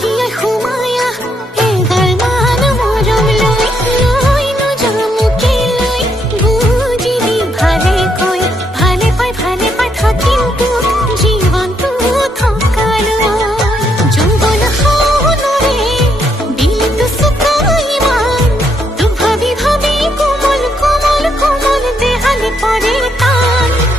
你爱喝嘛呀